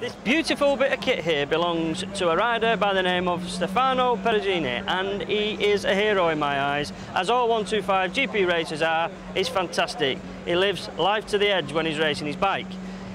This beautiful bit of kit here belongs to a rider by the name of Stefano Perugini and he is a hero in my eyes. As all 125 GP racers are, he's fantastic. He lives life to the edge when he's racing his bike.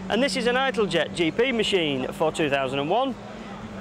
And this is an Italjet GP machine for 2001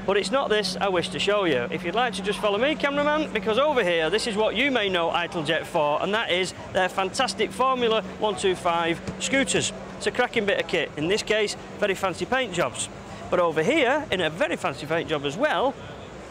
but it's not this I wish to show you. If you'd like to just follow me, cameraman, because over here, this is what you may know Italjet for, and that is their fantastic Formula 125 scooters. It's a cracking bit of kit. In this case, very fancy paint jobs. But over here, in a very fancy paint job as well,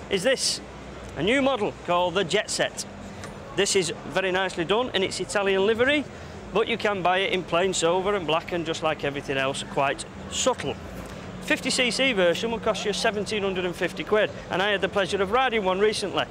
is this, a new model called the Jet Set. This is very nicely done in its Italian livery, but you can buy it in plain silver and black and just like everything else, quite subtle. 50cc version will cost you 1750 quid and I had the pleasure of riding one recently.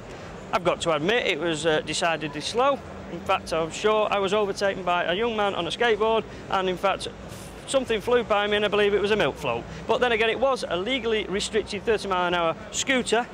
I've got to admit it was uh, decidedly slow. In fact, I'm sure I was overtaken by a young man on a skateboard and in fact something flew by me and I believe it was a milk float. But then again, it was a legally restricted 30 mile an hour scooter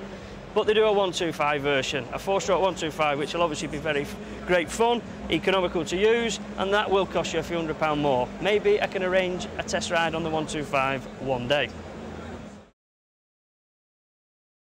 but they do a 125 version, a four-stroke 125, which will obviously be very great fun, economical to use, and that will cost you a few hundred pound more. Maybe I can arrange a test ride on the 125 one day.